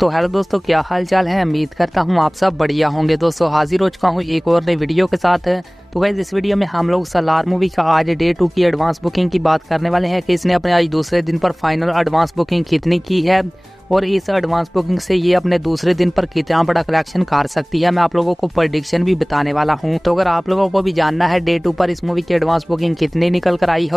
तो हेलो दोस्तों, क्या हाल चाल है? उम्मीद करता हूँ आप सब बढ़िया होंगे। दोस्तों, हाजिर हो चुका हूँ एक और नई वीडियो के साथ। तो गैस इस वीडियो में हम लोग सलार मूवी का आज डे टू की एडवांस बुकिंग की बात करने वाले हैं कि इसने अपने आज दूसरे दिन पर फाइनल एडवांस बुकिंग कितनी की है और इस एडवांस बुकिंग से ये अपने दूसरे दिन पर कितना बड़ा कलेक्शन कर सकती है, मैं आप लोगों को प्रडिक्शन भी बताने वाला हूँ। तो अगर आप लोगों को भी जानना है डे टू पर इस मूवी की एडवांस बुकिंग कितनी निकल कर आई है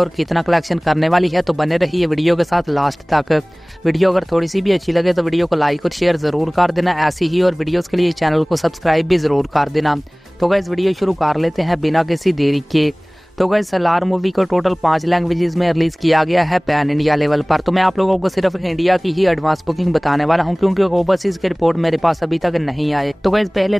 और कितना कलेक्शन करने वाली है तो बने रहिए वीडियो के साथ लास्ट तक। वीडियो अगर थोड़ी सी भी अच्छी लगे तो वीडियो को लाइक और शेयर ज़रूर कर देना, ऐसी ही और वीडियोस के लिए चैनल को सब्सक्राइब भी ज़रूर कर देना। तो गैस वीडियो शुरू कर लेते हैं बिना किसी देरी के। तो गई सलार मूवी को टोटल पाँच लैंग्वेजेस में रिलीज़ किया गया है पैन इंडिया लेवल पर। तो मैं आप लोगों को सिर्फ़ इंडिया की ही एडवांस बुकिंग बताने वाला हूँ क्योंकि ओवरसीज की रिपोर्ट मेरे पास अभी तक नहीं आए। तो गई पहले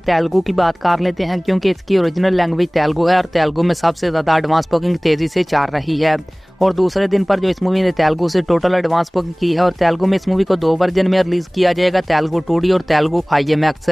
तेलुगु की बात कर लेते हैं क्योंकि इसकी ओरिजिनल लैंग्वेज तेलुगु है और तेलुगु में सबसे ज़्यादा एडवांस बुकिंग तेज़ी से चल रही है। और दूसरे दिन पर जो इस मूवी ने तेलुगु से टोटल एडवांस बुकिंग की है और तेलुगु में इस मूवी को दो वर्जन में रिलीज़ किया जाएगा, तेलुगु टू और Telugu X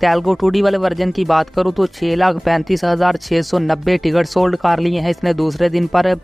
Telugu two D वाले वर्जन की बात करूँ तो छः लाख पैंतीस हज़ार छः सौ नब्बे टिकट सोल्ड कर लिए हैं। इसने दूसरे दिन पर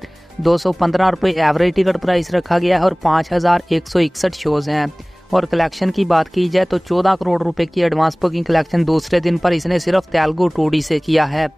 दो सौ पंद्रह रुपये एवरेज टिकट प्राइस रखा गया है और पाँच हज़ार एक सौ इकसठ शोज़ हैं। और कलेक्शन की बात की जाए तो चौदह करोड़ रुपये की एडवांस बुकिंग कलेक्शन दूसरे दिन पर इसने सिर्फ़ तेलगु टूडी से किया है।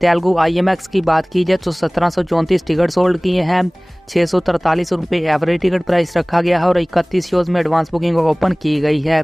तेलुगु आई की बात की जाए तो सत्रह सौ चौंतीस टिकट सोल्ड किए हैं। छः सौ तरतालीस रुपये एवरेज टिकट प्राइस रखा गया है और इकतीस शोज़ में एडवांस बुकिंग ओपन की गई है।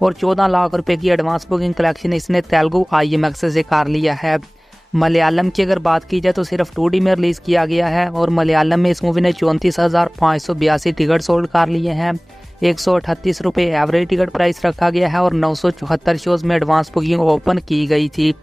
और 14 लाख रुपए की एडवांस बुकिंग कलेक्शन इसने तेलुगु आई से कर लिया है। मलयालम की अगर बात की जाए तो सिर्फ़ टू में रिलीज़ किया गया है और मलयालम में इस मूवी ने चौंतीस हज़ार पाँच सौ बयासी टिकट सोल्ड कर लिए हैं। एक सौ अठतीस रुपये एवरेज टिकट प्राइस रखा गया है और नौ सौ चौहत्तर शोज़ में एडवांस बुकिंग ओपन की गई थी।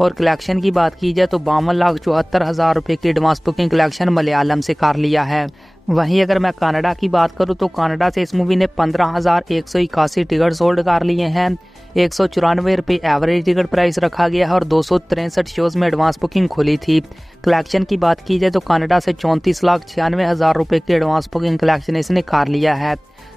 और कलेक्शन की बात की जाए तो बावन लाख चौहत्तर हज़ार रुपये की एडवांस बुकिंग कलेक्शन मलयालम से कर लिया है। वहीं अगर मैं कनाडा की बात करूँ तो कनाडा से इस मूवी ने पंद्रह हज़ार एक सौ इक्यासी टिकट सोल्ड कर लिए हैं। एक सौ चौरानवे रुपये एवरेज टिकट प्राइस रखा गया है और दो सौ तिरसठ शोज़ में एडवांस बुकिंग खुली थी। कलेक्शन की बात की जाए तो कनाडा से चौंतीस लाख छियानवे हज़ार रुपये की एडवांस बुकिंग कलेक्शन इसने कर लिया है।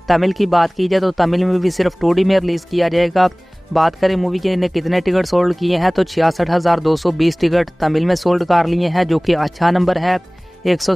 तमिल की बात की जाए तो तमिल में भी सिर्फ़ टू में रिलीज़ किया जाएगा। बात करें मूवी के ने कितने टिकट सोल्ड किए हैं तो छियासठ हज़ार दो सौ बीस टिकट तमिल में सोल्ड कर लिए हैं, जो कि अच्छा नंबर है। एक सौ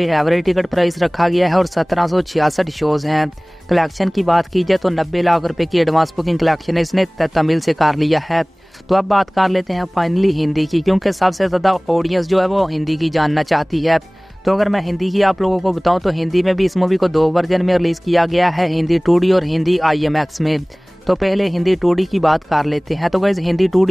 एवरेज टिकट प्राइस रखा गया है और सत्रह सौ छियासठ शोज़ हैं। कलेक्शन की बात की जाए तो नब्बे लाख रुपए की एडवांस बुकिंग कलेक्शन इसने तमिल से कर लिया है। तो अब बात कर लेते हैं फाइनली हिंदी की, क्योंकि सबसे ज़्यादा ऑडियंस जो है वो हिंदी की जानना चाहती है। तो अगर मैं हिंदी की आप लोगों को बताऊँ तो हिंदी में भी इस मूवी को दो वर्जन में रिलीज़ किया गया है, हिंदी टू और हिंदी आई में। तो पहले हिंदी टू की बात कर लेते हैं। तो गैस हिंदी टू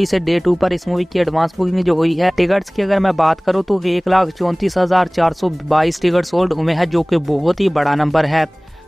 से डे टू पर इस मूवी की एडवांस बुकिंग जो हुई है टिकट्स की अगर मैं बात करूँ तो एक लाख चौंतीस हज़ार चार सौ बाईस टिकट सोल्ड हुए हैं, जो कि बहुत ही बड़ा नंबर है।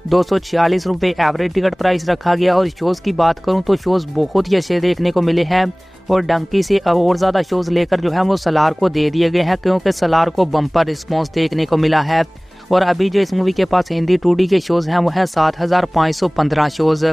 दो सौ छियालीस रुपये एवरेज टिकट प्राइस रखा गया और शोज़ की बात करूँ तो शोज़ बहुत ही अच्छे देखने को मिले हैं और डंकी से और ज़्यादा शोज़ लेकर जो है वो सलार को दे दिए गए हैं, क्योंकि सलार को बम्पर रिस्पॉन्स देखने को मिला है। और अभी जो इस मूवी के पास हिंदी टू के शोज़ हैं, वो हैं सात हज़ार पाँच सौ पंद्रह शोज़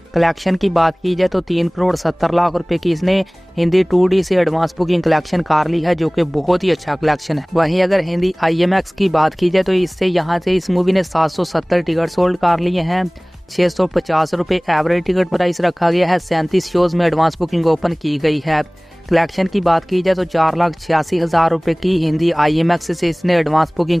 कलेक्शन की बात की जाए तो तीन करोड़ सत्तर लाख रुपए की इसने हिंदी टू से एडवांस बुकिंग कलेक्शन कर ली है, जो कि बहुत ही अच्छा कलेक्शन है। वहीं अगर हिंदी आईएमएक्स की बात की जाए तो इससे यहाँ से इस मूवी ने सात सौ सत्तर टिकट सोल्ड कर लिए हैं। छः सौ पचास रुपये एवरेज टिकट प्राइस रखा गया है। सैंतीस शोज़ में एडवांस बुकिंग ओपन की गई है। कलेक्शन की बात की जाए तो चार लाख छियासी हज़ार रुपये की हिंदी आईएमएक्स से इसने एडवांस बुकिंग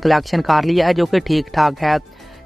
कलेक्शन कर लिया है, जो कि ठीक ठाक है।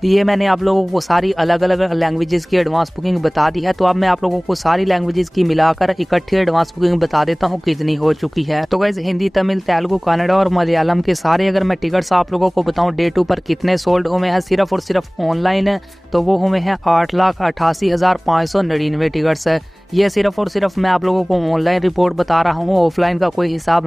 ये मैंने आप लोगों को सारी अलग अलग लैंग्वेजेस की एडवांस बुकिंग बता दी है तो अब मैं आप लोगों को सारी लैंग्वेजेस की मिलाकर इकट्ठी एडवांस बुकिंग बता देता हूँ कितनी हो चुकी है। तो गैस हिंदी, तमिल, तेलुगु, कन्नड़ा और मलयालम के सारे अगर मैं टिकट्स आप लोगों को बताऊँ डे टू पर कितने सोल्ड हुए हैं, सिर्फ़ और सिर्फ़ ऑनलाइन तो वो हुए हैं आठ लाख अठासी हज़ार पाँच सौ नड़िनवे टिकट्स ये सिर्फ़ और सिर्फ़ मैं आप लोगों को ऑनलाइन रिपोर्ट बता रहा हूँ ऑफलाइन का कोई हिसाब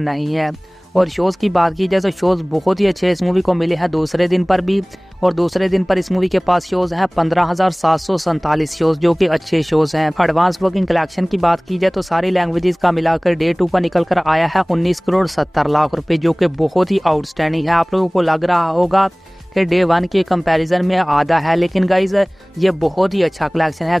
नहीं है। और शोज़ की बात की जाए तो शोज़ बहुत ही अच्छे इस मूवी को मिले हैं दूसरे दिन पर भी। और दूसरे दिन पर इस मूवी के पास शोज़ हैं पंद्रह हज़ार सात सौ शोज़ जो कि अच्छे शोज़ हैं। एडवांस बुकिंग कलेक्शन की बात की जाए तो सारी लैंग्वेजेस का मिलाकर डे टू का निकल कर आया है उन्नीस करोड़ सत्तर लाख रुपए, जो कि बहुत ही आउटस्टैंडिंग है। आप लोगों को लग रहा होगा कि डे वन के कंपैरिजन में आधा है। लेकिन गाइज़ ये बहुत ही अच्छा कलेक्शन है,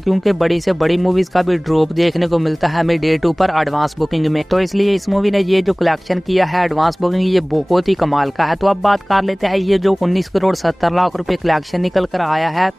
क्योंकि बड़ी से बड़ी मूवीज़ का भी ड्रॉप देखने को मिलता है हमें डे टू पर एडवांस बुकिंग में। तो इसलिए इस मूवी ने ये जो कलेक्शन किया है एडवांस बुकिंग ये बहुत ही कमाल का है। तो अब बात कर लेते हैं, ये जो उन्नीस करोड़ सत्तर लाख रुपए कलेक्शन निकल कर आया है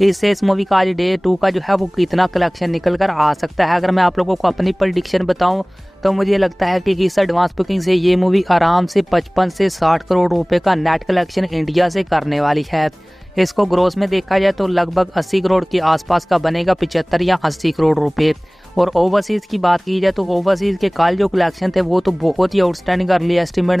इससे इस मूवी का आज डे टू का जो है वो कितना कलेक्शन निकल कर आ सकता है। अगर मैं आप लोगों को अपनी प्रडिक्शन बताऊँ तो मुझे लगता है कि इस एडवांस बुकिंग से ये मूवी आराम से 55 से 60 करोड़ रुपए का नेट कलेक्शन इंडिया से करने वाली है। इसको ग्रोस में देखा जाए तो लगभग 80 करोड़ के आसपास का बनेगा, पिचहत्तर या 80 करोड़ रुपए। और ओवरसीज़ की बात की जाए तो ओवरसीज़ के काल जो कलेक्शन थे, वो तो बहुत ही आउटस्टैंडिंग अर्ली एस्टिमेट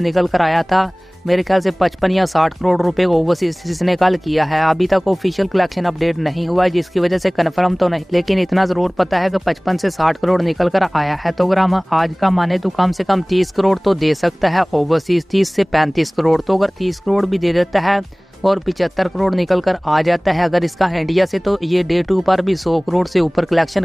निकल कर आया था। मेरे ख्याल से पचपन या साठ करोड़ रुपए ओवरसीज ने कल किया है। अभी तक ऑफिशियल कलेक्शन अपडेट नहीं हुआ है, जिसकी वजह से कन्फर्म तो नहीं, लेकिन इतना ज़रूर पता है कि पचपन से साठ करोड़ निकल कर आया है। तो अगर हम आज का माने तो कम से कम तीस करोड़ तो दे सकता है। ओवरसीज तीस से पैंतीस करोड़ तो अगर तीस करोड़ भी दे देता है और पिचहत्तर करोड़ निकल कर आ जाता है। अगर इसका इंडिया से तो ये डे टू पर भी सौ करोड़ से ऊपर कलेक्शन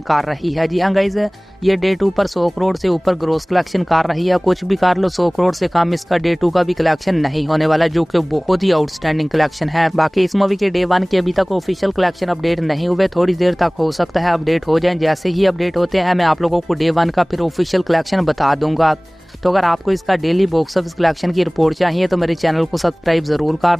कर रही है। जी हाँ गाइज़ ये डे टू पर सौ करोड़ से ऊपर ग्रोस कलेक्शन कर रही है। कुछ भी कर लो, सौ करोड़ से कम इसका डे टू का भी कलेक्शन नहीं होने वाला, जो कि बहुत ही आउटस्टैंडिंग कलेक्शन है। बाकी इस मूवी के डे वन के अभी तक ऑफिशियल कलेक्शन अपडेट नहीं हुए। थोड़ी देर तक हो सकता है अपडेट हो जाए। जैसे ही अपडेट होते हैं, मैं आप लोगों को डे वन का फिर ऑफिशियल कलेक्शन बता दूँगा। तो अगर आपको इसका डेली बॉक्स ऑफ़िस कलेक्शन की रिपोर्ट चाहिए तो मेरे चैनल को सब्सक्राइब ज़रूर कर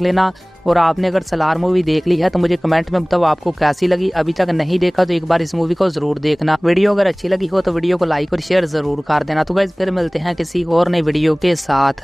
लेना। और आपने अगर सलार मूवी देख ली है तो मुझे कमेंट में बताओ आपको कैसी लगी। अभी तक नहीं देखा तो एक बार इस मूवी को ज़रूर देखना। वीडियो अगर अच्छी लगी हो तो वीडियो को लाइक और शेयर ज़रूर कर देना। तो गैस फिर मिलते हैं किसी और नई वीडियो के साथ।